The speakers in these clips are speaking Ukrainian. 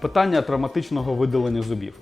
Питання травматичного видалення зубів.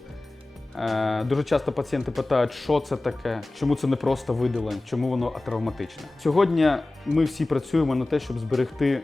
Е, Дуже часто пацієнти питають, що це таке, чому це не просто видалення, чому воно атравматичне. Сьогодні ми всі працюємо на те, щоб зберегти е,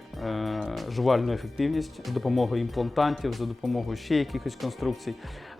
жувальну ефективність за допомогою імплантантів, за допомогою ще якихось конструкцій.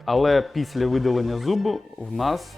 Але після видалення зубу в нас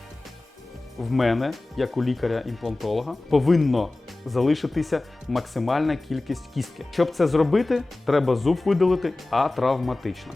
в мене, як у лікаря-імплантолога, повинно залишитися максимальна кількість кістки. Щоб це зробити, треба зуб видалити атравматично.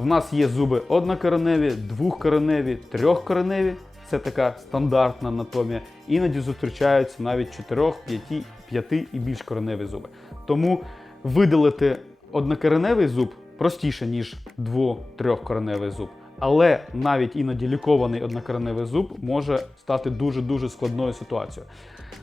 В нас є зуби однокореневі, двохкореневі, трьохкореневі. Це така стандартна анатомія. Іноді зустрічаються навіть 4, 5, 5 і більш кореневі зуби. Тому видалити однокореневий зуб простіше, ніж дво-трьохкореневий зуб. Але навіть іноді лікований однокореневий зуб може стати дуже-дуже складною ситуацією.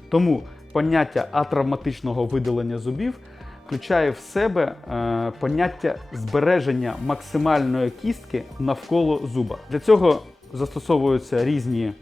Тому поняття атравматичного видалення зубів включає в себе е, поняття збереження максимальної кістки навколо зуба. Для цього застосовуються різні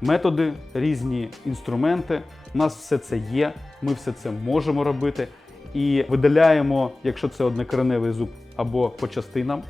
методи, різні інструменти. У нас все це є, ми все це можемо робити. І видаляємо, якщо це однокореневий зуб, або по частинам,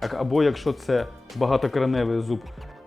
або якщо це багатокореневий зуб,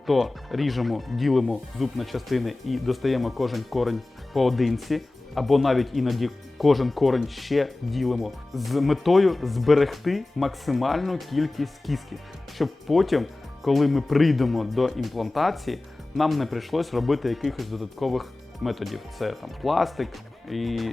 то ріжемо, ділимо зуб на частини і достаємо кожен корень поодинці, або навіть іноді кожен корень ще ділимо з метою зберегти максимальну кількість кістки, щоб потім, коли ми прийдемо до імплантації, нам не прийшлось робити якихось додаткових методів. Це там пластик і е,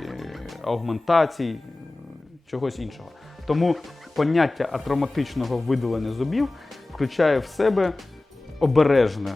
аугментацій, чогось іншого. Тому поняття атравматичного видалення зубів включає в себе обережне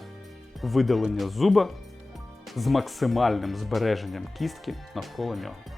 видалення зуба з максимальним збереженням кістки навколо нього.